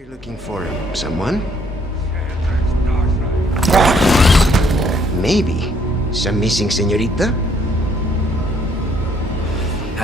you're looking for someone? Maybe. Some missing senorita?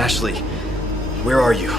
Ashley, where are you?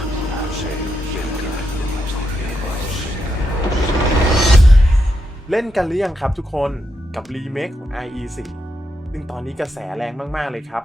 เล่นกันหรือยังครับทุกคนกับรีเมคของ IE4 ซึ่งตอนนี้กระแสแรงมาก ๆ เลยครับ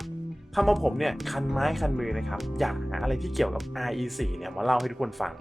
ทำเอาผมเนี่ย คันไม้คันมือนะครับ อยากหาอะไรที่เกี่ยวกับ IE4 เนี่ย มาเล่าให้ทุกคนฟัง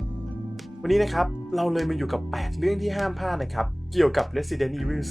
วันนี้นะครับ เราเลยมาอยู่กับ 8 เรื่องที่ห้ามพลาดนะครับ เกี่ยวกับ Resident Evil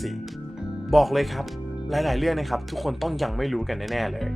4 บอกเลยครับ หลาย ๆ เรื่องนะครับ ทุกคนต้องยังไม่รู้กันแน่ ๆ เลย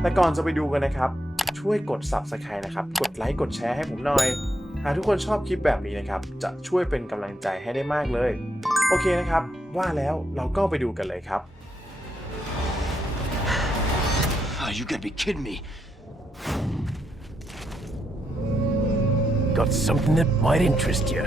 แต่ก่อนจะไปดูกันนะครับ ช่วยกด Subscribe นะครับ กดไลค์กดแชร์ให้ผมหน่อย หากทุกคนชอบคลิปแบบนี้นะครับ จะช่วยเป็นกำลังใจให้ได้มากเลย โอเคนะครับ ว่าแล้วเราก็ไปดูกันเลยครับ Oh, you gotta be kidding me. Got something that might interest you.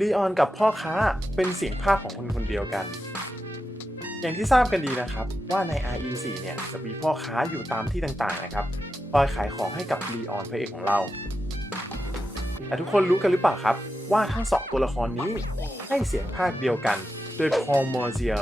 ลีออนกับพ่อค้าเป็นเสียงภาคของคนคนเดียวกัน อย่างที่ทราบกันดีนะครับว่าใน RE4 เนี่ยจะมีพ่อค้าอยู่ตามที่ต่างๆนะครับคอยขายของให้กับลีออนพระเอกของเรา แต่ทุกคนรู้กันหรือเปล่าครับ ว่าทั้งสองตัวละครนี้ให้เสียงภาคเดียวกัน โดยพอลมอร์เซีย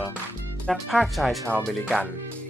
นักภาคชายชาวอเมริกัน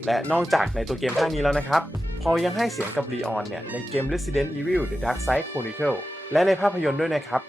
และนอกจากในตัวเกมภาคนี้แล้วนะครับ พอยังให้เสียงกับลีออนเนี่ยในเกม Resident Evil The Dark Side Chronicle และในภาพยนตร์ด้วยนะครับ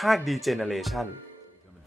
ภาค Degeneration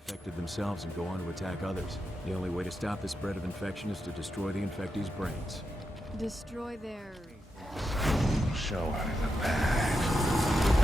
infected themselves and go on to attack others. The only way to stop the spread of infection is to destroy the infectees' brains. Destroy their. Show her.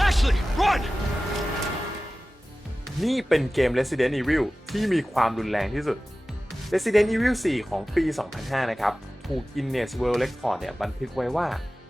Ashley, run! นี่เป็นเกม Resident Evil ที่มีความรุนแรงที่สุด Resident Evil 4 ของปี 2005 นะครับ ถูก Guinness World Record เนี่ยบันทึกไว้ว่า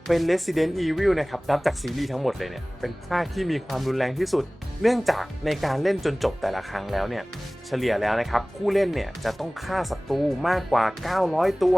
เป็น Resident Evil นะครับนับจากซีรีส์ทั้งหมดเลยเนี่ยเป็นภาคที่มีความรุนแรงที่สุด เนื่องจากในการเล่นจนจบแต่ละครั้งแล้วเนี่ยเฉลี่ยแล้วนะครับผู้เล่นเนี่ยจะต้องฆ่าศัตรูมากกว่า 900 ตัว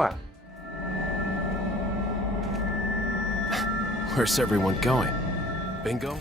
Where's everyone going? Bingo?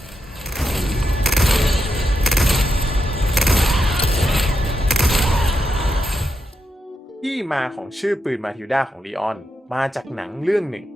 ที่มาของชื่อปืนมาทิลดาของลีออน มาจากหนังเรื่องหนึ่ง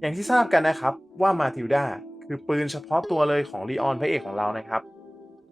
อย่างที่ทราบกันนะครับว่ามาทิลดาคือปืนเฉพาะตัวเลยของลีออนพระเอกของเรานะครับ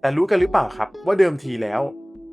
แต่รู้กันหรือเปล่าครับว่าเดิมทีแล้ว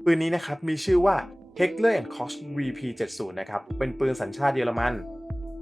ปืนนี้นะครับมีชื่อว่า Heckler Koch VP70 นะครับเป็นปืนสัญชาติเยอรมัน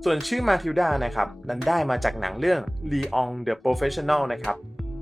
ส่วนชื่อมาทิลดานะครับนั้นได้มาจากหนังเรื่อง Leon the Professional นะครับ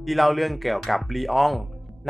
ที่เล่าเรื่องเกี่ยวกับลีออง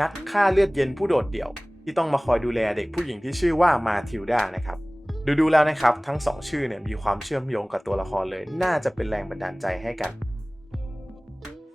นักฆ่าเลือดเย็นผู้โดดเดี่ยว ที่ต้องมาคอยดูแลเด็กผู้หญิงที่ชื่อว่ามาทิลดานะครับ ดูดูๆแล้วนะครับ ทั้งสองชื่อเนี่ยมีความเชื่อมโยงกับตัวละครเลย น่าจะเป็นแรงบันดาลใจให้กัน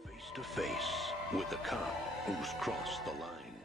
face to face with the cop who's crossed the line.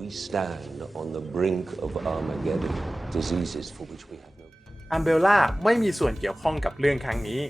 We stand on the brink of Armageddon, diseases for which we have no อัมเบลล่าไม่มีส่วนเกี่ยวข้องกับเรื่องครั้งนี้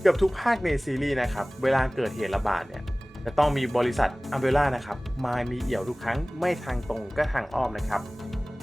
เกือบทุกภาคในซีรีส์นะครับ เวลาเกิดเหตุระบาดเนี่ยจะต้องมีบริษัทอัมเบลล่านะครับมามีเอี่ยวทุกครั้งไม่ทางตรงก็ทางอ้อมนะครับ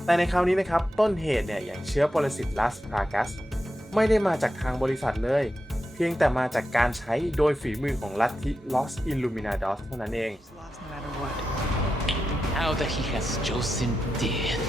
แต่ในคราวนี้นะครับต้นเหตุเนี่ยอย่างเชื้อปรสิตลัสพากัสไม่ได้มาจากทางบริษัทเลย เพียงแต่มาจากการใช้โดยฝีมือของลัทธิ Los Illuminados เท่านั้นเอง Lost no matter what. Now that he has chosen death.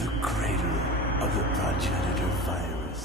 The cradle of the progenitor virus.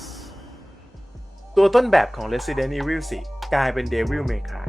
ตัวต้นแบบของ Resident Evil 4 กลายเป็น Devil May Cry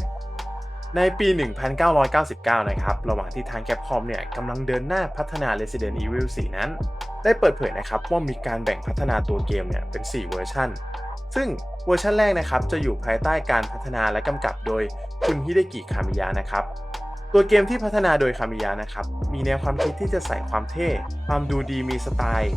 ในปี 1999 นะครับ ระหว่างที่ทาง Capcom เนี่ยกำลังเดินหน้าพัฒนา Resident Evil 4 นั้น ได้เปิดเผยนะครับว่ามีการแบ่งพัฒนาตัวเกมเนี่ยเป็น 4 เวอร์ชันซึ่งเวอร์ชันแรกนะครับจะอยู่ภายใต้การพัฒนาและกำกับโดยคุณฮิเดกิคามิยะนะครับ ตัวเกมที่พัฒนาโดยคามิยะนะครับ มีแนวความคิดที่จะใส่ความเท่ ความดูดีมีสไตล์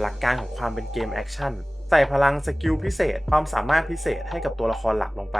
หลักการของความเป็นเกมแอคชั่น ใส่พลังสกิลพิเศษ ความสามารถพิเศษให้กับตัวละครหลักลงไป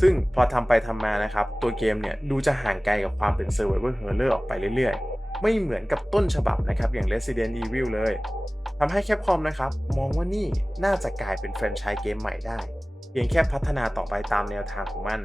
ซึ่งพอทำไปทำมานะครับ ตัวเกมเนี่ยดูจะห่างไกลกับความเป็น Survival Horror ออกไปเรื่อยๆ ไม่เหมือนกับต้นฉบับนะครับอย่าง Resident Evil เลยทำให้ Capcom นะครับมองว่านี่น่าจะกลายเป็นแฟรนไชส์เกมใหม่ได้ เพียงแค่พัฒนาต่อไปตามแนวทางของมัน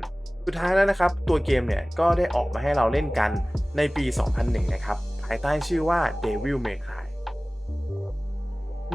สุดท้ายแล้วนะครับ ตัวเกมเนี่ยก็ได้ออกมาให้เราเล่นกันในปี 2001 นะครับภายใต้ชื่อว่า Devil May Cry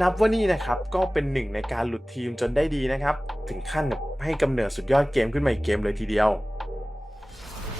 นับว่านี่นะครับก็เป็นหนึ่งในการหลุดทีมจนได้ดีนะครับ ถึงขั้นแบบให้กำเนิดสุดยอดเกมขึ้นมาอีกเกมเลยทีเดียว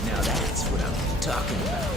Now that's what I'm talking about.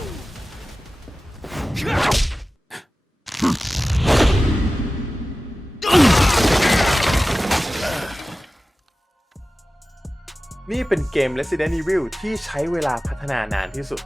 นี่เป็นเกม Resident Evil ที่ใช้เวลาพัฒนานานที่สุด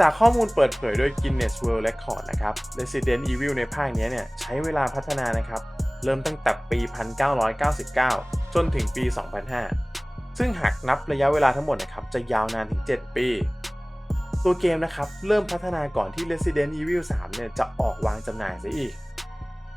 จากข้อมูลเปิดเผยโดย Guinness World Record นะครับ Resident Evil ในภาคนี้เนี่ยใช้เวลาพัฒนานะครับ เริ่มตั้งแต่ปี 1999 จนถึงปี 2005 ซึ่งหากนับระยะเวลาทั้งหมดนะครับจะยาวนานถึง 7 ปี ตัวเกมนะครับเริ่มพัฒนาก่อนที่ Resident Evil 3 เนี่ยจะออกวางจำหน่ายซะอีก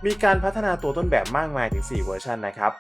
มีการพัฒนาตัวต้นแบบมากมายถึง 4 เวอร์ชันนะครับ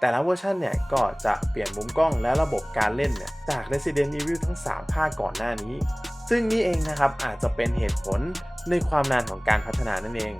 แต่ละเวอร์ชันเนี่ยก็จะเปลี่ยนมุมกล้องและระบบการเล่นเนี่ยจาก Resident Evil ทั้ง 3 ภาคก่อนหน้านี้ ซึ่งนี่เองนะครับอาจจะเป็นเหตุผลในความนานของการพัฒนานั่นเอง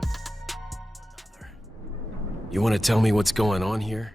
You want to tell me what's going on here?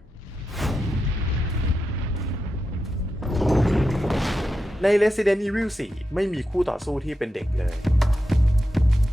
ใน Resident Evil 4 ไม่มีคู่ต่อสู้ที่เป็นเด็กเลย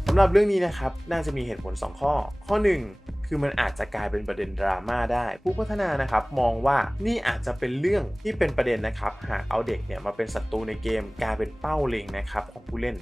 สำหรับเรื่องนี้นะครับ น่าจะมีเหตุผล 2 ข้อ ข้อ 1 คือมันอาจจะกลายเป็นประเด็นดราม่าได้ ผู้พัฒนานะครับมองว่านี่อาจจะเป็นเรื่องที่เป็นประเด็นนะครับ หากเอาเด็กเนี่ยมาเป็นศัตรูในเกมกลายเป็นเป้าเล็งนะครับของผู้เล่น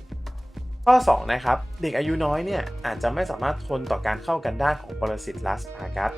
ข้อ 2 นะครับ เด็กอายุน้อยเนี่ยอาจจะไม่สามารถทนต่อการเข้ากันได้ของปรสิตลัสพากัส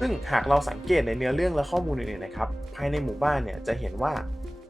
ซึ่งหากเราสังเกตในเนื้อเรื่องและข้อมูลอื่นๆนะครับ ภายในหมู่บ้านเนี่ยจะเห็นว่า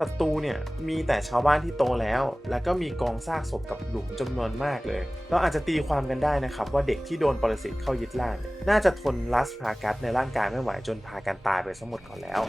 ศัตรูเนี่ยมีแต่ชาวบ้านที่โตแล้ว แล้วก็มีกองซากศพกับหลุมจำนวนมากเลย เราอาจจะตีความกันได้นะครับ ว่าเด็กที่โดนปรสิตเข้ายึดล่างเนี่ยน่าจะทนลัสพากัสในร่างกายไม่ไหวจนพากันตายไปทั้งหมดก่อนแล้ว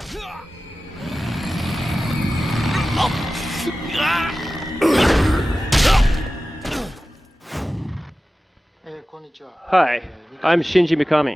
Hi, I'm Shinji Mikami.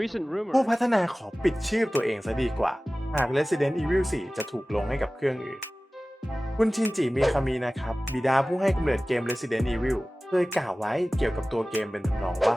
Recent rumor ผู้พัฒนาขอปิดชื่อตัวเองซะดีกว่า หาก Resident Evil 4 จะถูกลงให้กับเครื่องอื่น คุณชินจิมิคามินะครับ บิดาผู้ให้กำเนิดเกม Resident Evil เคยกล่าวไว้เกี่ยวกับตัวเกมเป็นทำนองว่า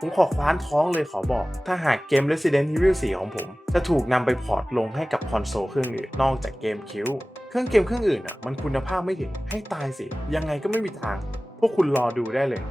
ผมขอคว้านท้องเลยขอบอก ถ้าหากเกม Resident Evil 4 ของผม จะถูกนำไปพอร์ตลงให้กับคอนโซลเครื่องอื่นนอกจากเกมคิวเครื่องเกมเครื่องอื่นอะมันคุณภาพไม่ถึงให้ตายสิ ยังไงก็ไม่มีทาง พวกคุณรอดูได้เลย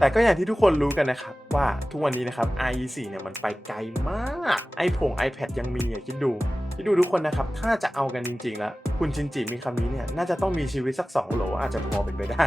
แต่ก็อย่างที่ทุกคนรู้กันนะครับ ว่าทุกวันนี้นะครับ IE4 เนี่ยมันไปไกลมากไอผง iPad ยังมีอะคิดดูคิดดูทุกคนนะครับ ถ้าจะเอากันจริงๆแล้ว คุณชินจิมีคำนี้เนี่ย น่าจะต้องมีชีวิตสัก 2 โหลอาจจะพอเป็นไปได้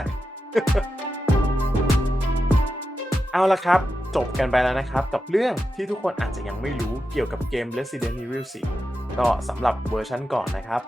เอาละครับ จบกันไปแล้วนะครับ กับเรื่องที่ทุกคนอาจจะยังไม่รู้เกี่ยวกับเกม Resident Evil 4 ก็สำหรับเวอร์ชันก่อนนะครับ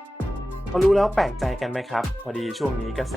พอรู้แล้วแปลกใจกันไหมครับ พอดีช่วงนี้กระแส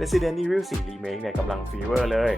Resident Evil 4 Remake เนี่ยกำลังฟีเวอร์เลย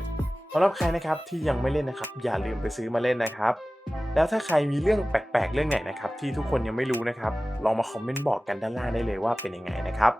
สำหรับใครนะครับที่ยังไม่เล่นนะครับ อย่าลืมไปซื้อมาเล่นนะครับ แล้วถ้าใครมีเรื่องแปลกๆ เรื่องไหนนะครับที่ทุกคนยังไม่รู้นะครับ ลองมาคอมเมนต์บอกกันด้านล่างได้เลยว่าเป็นยังไงนะครับ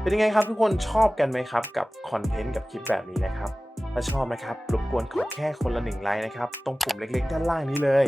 เป็นยังไงครับทุกคนชอบกันไหมครับ กับคอนเทนต์กับคลิปแบบนี้นะครับ ถ้าชอบนะครับรบกวนขอแค่คนละหนึ่งไลค์นะครับตรงปุ่มเล็กๆ ด้านล่างนี้เลย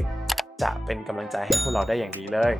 จะเป็นกำลังใจให้พวกเราได้อย่างดีเลย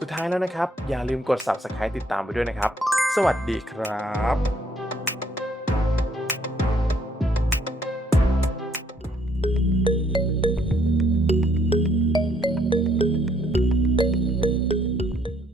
สุดท้ายแล้วนะครับ อย่าลืมกด subscribe ติดตามไปด้วยนะครับ สวัสดีครับ